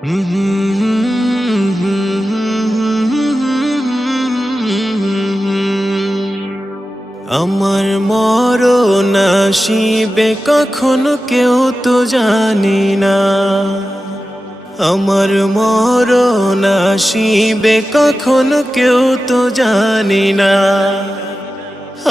আমার মরণ আসিবে কখনো কেউ তো জানি না। আমার মরণ আসিবে কখনো কেউ তো জানি না।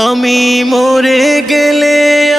আমি মরে গেলে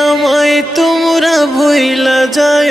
আমায় তোমরা ভইলা যায়